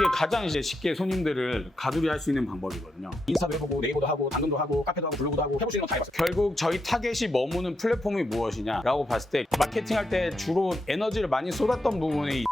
이게 가장 이제 쉽게 손님들을 가두리 할 수 있는 방법이거든요. 인스타도 해보고 네이버도 하고 당근도 하고 카페도 하고 블로그도 하고 해볼 수 있는 건 다 해봤어요. 결국 저희 타겟이 머무는 플랫폼이 무엇이냐라고 봤을 때 마케팅할 때 주로 에너지를 많이 쏟았던 부분이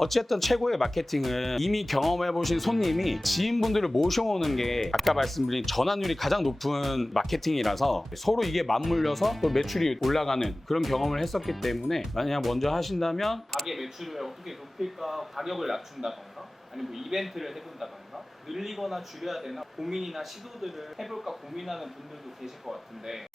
어쨌든 최고의 마케팅은 이미 경험해 보신 손님이 지인분들을 모셔오는 게 아까 말씀드린 전환율이 가장 높은 마케팅이라서 서로 이게 맞물려서 또 매출이 올라가는 그런 경험을 했었기 때문에 만약 먼저 하신다면 가게 매출을 어떻게 높일까 가격을 낮춘다던가 아니면 뭐 이벤트를 해본다던가? 늘리거나 줄여야 되나? 고민이나 시도들을 해볼까 고민하는 분들도 계실 것 같은데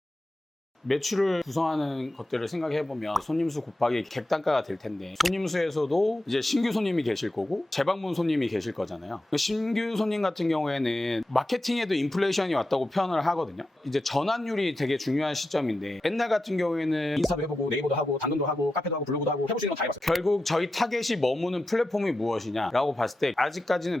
매출을 구성하는 것들을 생각해 보면 손님 수 곱하기 객단가가 될 텐데 손님 수에서도 이제 신규 손님이 계실 거고 재방문 손님이 계실 거잖아요. 그 신규 손님 같은 경우에는 마케팅에도 인플레이션이 왔다고 표현을 하거든요. 이제 전환율이 되게 중요한 시점인데 옛날 같은 경우에는 인스타도 해보고 네이버도 하고 당근도 하고 카페도 하고 블로그도 하고 있는 건 다 해봤어요. 결국 저희 타겟이 머무는 플랫폼이 무엇이냐라고 봤을 때 아직까지는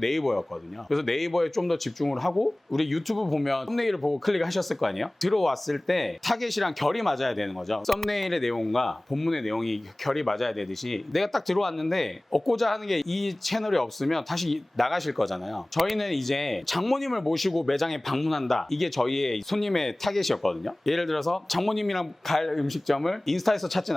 네이버였거든요. 그래서 네이버에 좀 더 집중을 하고 우리 유튜브 보면 썸네일을 보고 클릭하셨을 거 아니에요? 들어왔을 때 타겟이랑 결이 맞아야 되는 거죠. 썸네일의 내용과 본문의 내용이 결이 맞아야 되듯이 내가 딱 들어왔는데 얻고자 하는 게 이 채널이 없으면 다시 나가실 거잖아요. 저희는 이제 장모님을 모시고 매장에 방문한다. 이게 저희의 손님의 타겟이었거든요. 예를 들어서 장모님이랑 갈 음식점을 인스타에서 찾진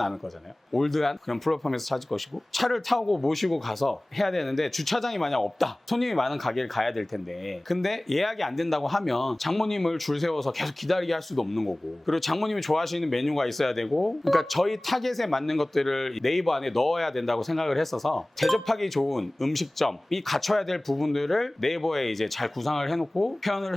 않을 거잖아요. 올드한 그런 플랫폼에서 찾을 것이고 차를 타고 모시고 가서 해야 되는데 주차장이 만약 없다. 손님이 많은 가게를 가야 될 텐데 근데 예약이 안 된다고 하면 장모님을 줄 세워서 계속 기다리게 할 수도 없는 거고 그리고 장모님이 좋아하시는 메뉴가 있어야 되고 그러니까 저희 타겟에 맞는 것들을 네이버 안에 넣어야 된다고 생각을 했어서 대접하기 좋은 음식점이 갖춰야 될 부분들을 네이버에 이제 잘 구상을 해놓고 표현을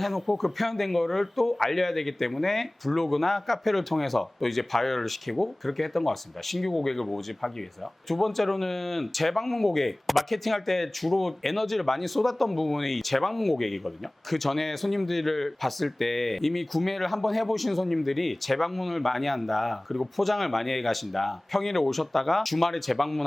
해놓고 그 표현된 거를 또 알려야 되기 때문에 블로그나 카페를 통해서 또 이제 바이어를 시키고 그렇게 했던 것 같습니다. 신규 고객을 모집하기 위해서. 두 번째로는 재방문 고객. 마케팅할 때 주로 에너지를 많이 쏟았던 부분이 재방문 고객이거든요. 그 전에 손님들을 봤을 때 이미 구매를 한번 해보신 손님들이 재방문 을 많이 한다. 그리고 포장을 많이 해 가신다. 평일에 오셨다가 주말에 재방문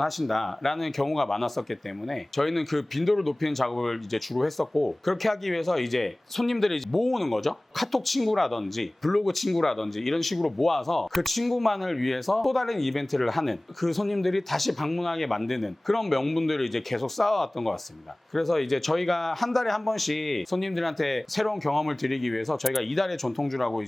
하신다라는 경우가 많았었기 때문에 저희는 그 빈도를 높이는 작업을 이제 주로 했었고 그렇게 하기 위해서 이제 손님들을 이제 모으는 거죠. 카톡 친구라든지 블로그 친구라든지 이런 식으로 모아서 그 친구만을 위해서 또 다른 이벤트를 하는 그 손님들이 다시 방문하게 만드는 그런 명분들을 이제 계속 쌓아왔던 것 같습니다. 그래서 이제 저희가 한 달에 한 번씩 손님들한테 새로운 경험을 드리기 위해서 저희가 이달의 전통주라고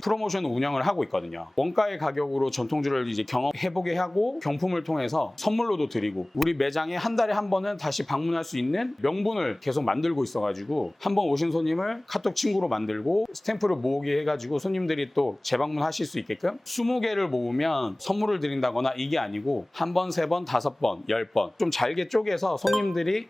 프로모션 운영을 하고 있거든요. 원가의 가격으로 전통주를 이제 경험해보게 하고 경품을 통해서 선물로도 드리고 우리 매장에 한 달에 한 번은 다시 방문할 수 있는 명분을 계속 만들고 있어가지고 한 번 오신 손님을 카톡 친구로 만들고 스탬프를 모으게 해가지고 손님들이 또 재방문하실 수 있게끔 20개를 모으면 선물을 드린다거나 이게 아니고 한 번, 세 번, 다섯 번, 열 번 좀 잘게 쪼개서 손님들이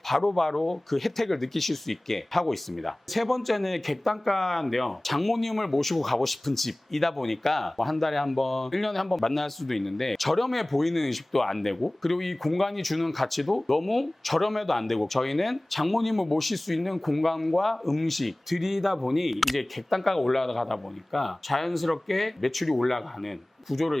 바로바로 그 혜택을 느끼실 수 있게 하고 있습니다. 세 번째는 객단가인데요. 장모님을 모시고 가고 싶은 집이다 보니까 뭐한 달에 한 번, 1년에 한 번 만날 수도 있는데 저렴해 보이는 음식도 안 되고 그리고 이 공간이 주는 가치도 너무 저렴해도 안 되고 저희는 장모님을 모실 수 있는 공간과 음식 드리다 보니 이제 객단가가 올라가다 보니까 자연스럽게 매출이 올라가는 구조를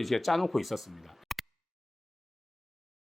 이제 짜놓고 있었습니다.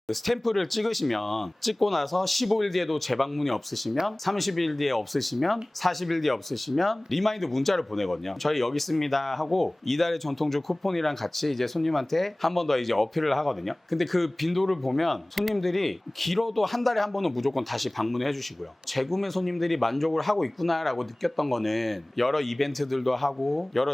그 스탬프를 찍으시면 찍고 나서 15일 뒤에도 재방문이 없으시면 30일 뒤에 없으시면 40일 뒤에 없으시면 리마인드 문자를 보내거든요. 저희 여기 있습니다 하고 이달의 전통주 쿠폰이랑 같이 이제 손님한테 한 번 더 이제 어필을 하거든요. 근데 그 빈도를 보면 손님들이 길어도 한 달에 한 번은 무조건 다시 방문해 주시고요. 재구매 손님들이 만족을 하고 있구나라고 느꼈던 거는 여러 이벤트들도 하고 여러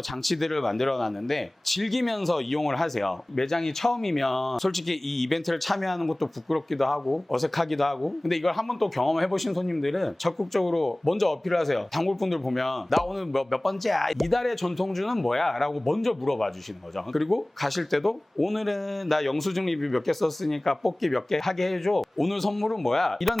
장치들을 만들어 놨는데 즐기면서 이용을 하세요. 매장이 처음이면 솔직히 이 이벤트를 참여하는 것도 부끄럽기도 하고 어색하기도 하고 근데 이걸 한번 또 경험해 보신 손님들은 적극적으로 먼저 어필을 하세요. 단골분들 보면 나 오늘 몇, 몇 번째야? 이달의 전통주는 뭐야? 라고 먼저 물어봐 주시는 거죠. 그리고 가실 때도 오늘은 나 영수증 리뷰 몇 개 썼으니까 뽑기 몇 개 하게 해줘. 오늘 선물은 뭐야? 이런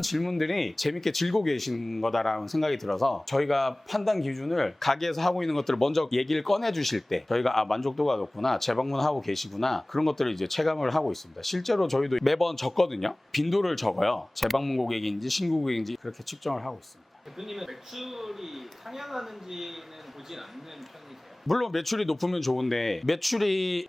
질문들이 재밌게 즐고 계신 거다라는 생각이 들어서 저희가 판단 기준을 가게에서 하고 있는 것들을 먼저 얘기를 꺼내 주실 때 저희가 아 만족도가 높구나 재방문하고 계시구나 그런 것들을 이제 체감을 하고 있습니다. 실제로 저희도 매번 적거든요. 빈도를 적어요. 재방문 고객인지 신규 고객인지 그렇게 측정을 하고 있습니다. 대표님은 매출이 상향하는지는 보진 않는 편이세요? 물론 매출이 높으면 좋은데 매출이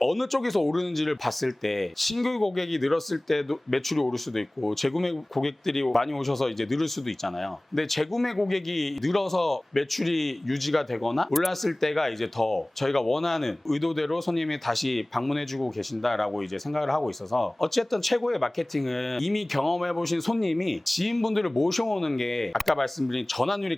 어느 쪽에서 오르는지를 봤을 때 신규 고객이 늘었을 때도 매출이 오를 수도 있고 재구매 고객들이 많이 오셔서 이제 늘을 수도 있잖아요. 근데 재구매 고객이 늘어서 매출이 유지가 되거나 올랐을 때가 이제 더 저희가 원하는 의도대로 손님이 다시 방문해주고 계신다라고 이제 생각을 하고 있어서 어쨌든 최고의 마케팅은 이미 경험해 보신 손님이 지인분들을 모셔오는 게 아까 말씀드린 전환율이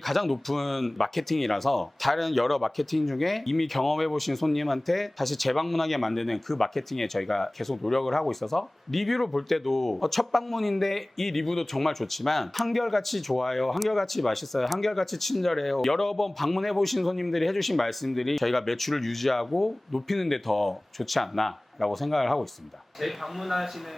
가장 높은 마케팅이라서 다른 여러 마케팅 중에 이미 경험해 보신 손님한테 다시 재방문하게 만드는 그 마케팅에 저희가 계속 노력을 하고 있어서 리뷰를 볼 때도 어, 첫 방문인데 이 리뷰도 정말 좋지만 한결같이 좋아요, 한결같이 맛있어요, 한결같이 친절해요. 여러 번 방문해 보신 손님들이 해주신 말씀들이 저희가 매출을 유지하고 높이는 데 더 좋지 않나 라고 생각을 하고 있습니다. 재방문하시는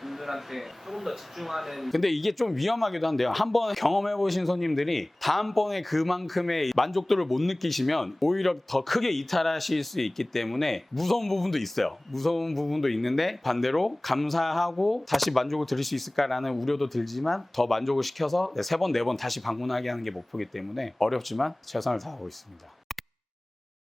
분들한테 조금 더 집중하는 근데 이게 좀 위험하기도 한데요. 한번 경험해 보신 손님들이 다음번에 그만큼의 만족도를 못 느끼시면 오히려 더 크게 이탈하실 수 있기 때문에 무서운 부분도 있어요. 무서운 부분도 있는데 반대로 감사하고 다시 만족을 드릴 수 있을까라는 우려도 들지만 더 만족을 시켜서 세 번, 네 번 다시 방문하게 하는 게 목표이기 때문에 어렵지만 최선을 다하고 있습니다.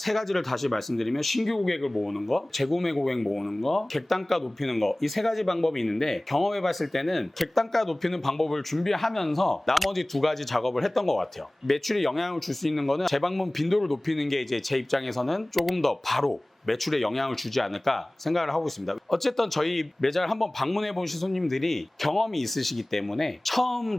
세 가지를 다시 말씀드리면 신규 고객을 모으는 거, 재구매 고객 모으는 거, 객단가 높이는 거 이 세 가지 방법이 있는데 경험해 봤을 때는 객단가 높이는 방법을 준비하면서 나머지 두 가지 작업을 했던 것 같아요. 매출에 영향을 줄 수 있는 거는 재방문 빈도를 높이는 게 이제 제 입장에서는 조금 더 바로 매출에 영향을 주지 않을까 생각을 하고 있습니다. 어쨌든 저희 매장을 한번 방문해 보신 손님들이 경험이 있으시기 때문에 처음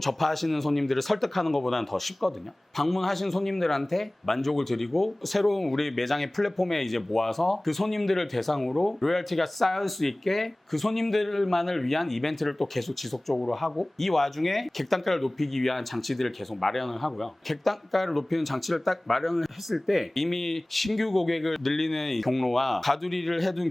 접하시는 손님들을 설득하는 것보다는 더 쉽거든요. 방문하신 손님들한테 만족을 드리고 새로운 우리 매장의 플랫폼에 이제 모아서 그 손님들을 대상으로 로열티가 쌓일 수 있게 그 손님들만을 위한 이벤트를 또 계속 지속적으로 하고 이 와중에 객단가를 높이기 위한 장치들을 계속 마련을 하고요. 객단가를 높이는 장치를 딱 마련을 했을 때 이미 신규 고객을 늘리는 이 경로와 가두리를 해둔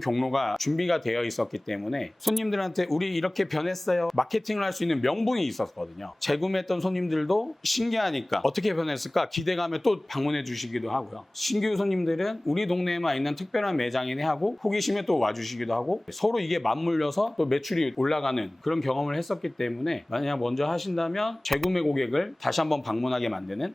경로가 준비가 되어 있었기 때문에 손님들한테 우리 이렇게 변했어요. 마케팅을 할 수 있는 명분이 있었거든요. 재구매했던 손님들도 신기하니까 어떻게 변했을까 기대감에 또 방문해 주시기도 하고요. 신규 손님들은 우리 동네에만 있는 특별한 매장이네 하고 호기심에 또 와주시기도 하고 서로 이게 맞물려서 또 매출이 올라가는 그런 경험을 했었기 때문에 만약 먼저 하신다면 재구매 고객을 다시 한번 방문하게 만드는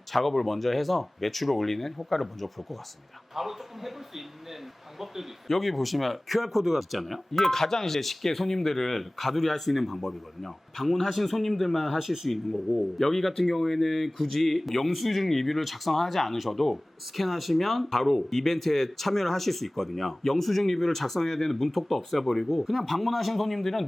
작업을 먼저 해서 매출을 올리는 효과를 먼저 볼 것 같습니다. 바로 조금 해볼 수 있는 방법들도 있어요. 여기 보시면 QR코드가 있잖아요. 이게 가장 이제 쉽게 손님들을 가두리 할 수 있는 방법이거든요. 방문하신 손님들만 하실 수 있는 거고, 여기 같은 경우에는 굳이 영수증 리뷰를 작성하지 않으셔도 스캔하시면 바로 이벤트에 참여를 하실 수 있거든요. 영수증 리뷰를 작성해야 되는 문턱도 없애버리고, 그냥 방문하신 손님들은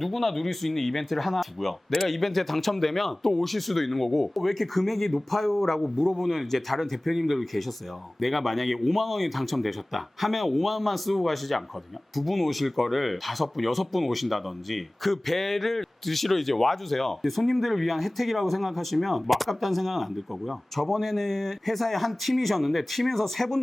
누구나 누릴 수 있는 이벤트를 하나 두고요. 내가 이벤트에 당첨되면 또 오실 수도 있는 거고, 왜 이렇게 금액이 높아요? 라고 물어보는 이제 다른 대표님들도 계셨어요. 내가 만약에 5만 원이 당첨되셨다 하면 5만 원만 쓰고 가시지 않거든요. 두 분 오실 거를 다섯 분, 여섯 분 오신다든지 그 배를 드시러 이제 와주세요. 손님들을 위한 혜택이라고 생각하시면 뭐 아깝다는 생각은 안 들 거고요. 저번에는 회사의 한 팀이셨는데 팀에서 세 분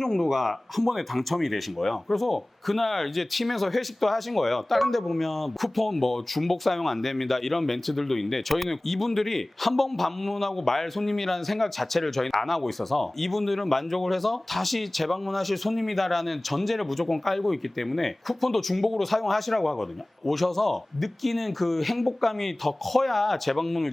정도가 한 번에 당첨이 되신 거예요. 그래서 그날 이제 팀에서 회식도 하신 거예요. 다른 데 보면 쿠폰 뭐 중복 사용 안 됩니다. 이런 멘트들도 있는데 저희는 이분들이 한 번 방문하고 말 손님이라는 생각 자체를 저희는 안 하고 있어서 이분들은 만족을 해서 다시 재방문하실 손님이다라는 전제를 무조건 깔고 있기 때문에 쿠폰도 중복으로 사용하시라고 하거든요. 오셔서 느끼는 그 행복감이 더 커야 재방문을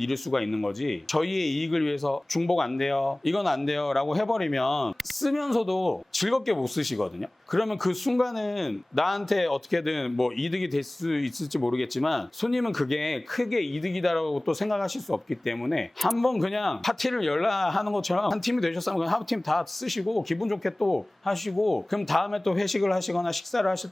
이룰 수가 있는 거지. 저희의 이익을 위해서 중복 안 돼요. 이건 안 돼요. 라고 해버리면 쓰면서도 즐겁게 못 쓰시거든요. 그러면 그 순간은 나한테 어떻게든 뭐 이득이 될 수 있을지 모르겠지만 손님은 그게 크게 이득이다라고 또 생각하실 수 없기 때문에 한번 그냥 파티를 열라 하는 것처럼 한 팀이 되셨으면 그냥 한 팀 다 쓰시고 기분 좋게 또 하시고 그럼 다음에 또 회식을 하시거나 식사를 하실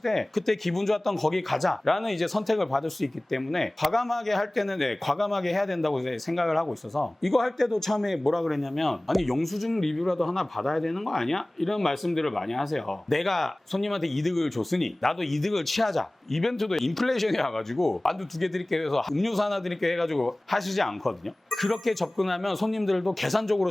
때 그때 기분 좋았던 거기 가자라는 이제 선택을 받을 수 있기 때문에 과감하게 할 때는 네, 과감하게 해야 된다고 생각을 하고 있어서 이거 할 때도 처음에 뭐라 그랬냐면 아니 영수증 리뷰라도 하나 받아야 되는 거 아니야? 이런 말씀들을 많이 하세요. 내가 손님한테 이득을 줬으니 나도 이득을 취하자. 이벤트도 인플레이션이 와가지고 만두 두 개 드릴게요 해서 음료수 하나 드릴게요 해가지고 하시지 않거든요. 그렇게 접근하면 손님들도 계산적으로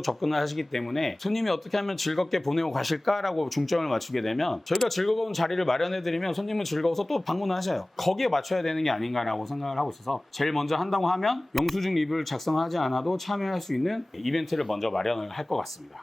접근을 하시기 때문에 손님이 어떻게 하면 즐겁게 보내고 가실까라고 중점을 맞추게 되면 저희가 즐거운 자리를 마련해드리면 손님은 즐거워서 또 방문하셔요. 거기에 맞춰야 되는 게 아닌가라고 생각을 하고 있어서 제일 먼저 한다고 하면 영수증 리뷰를 작성하지 않아도 참여할 수 있는 이벤트를 먼저 마련을 할 것 같습니다.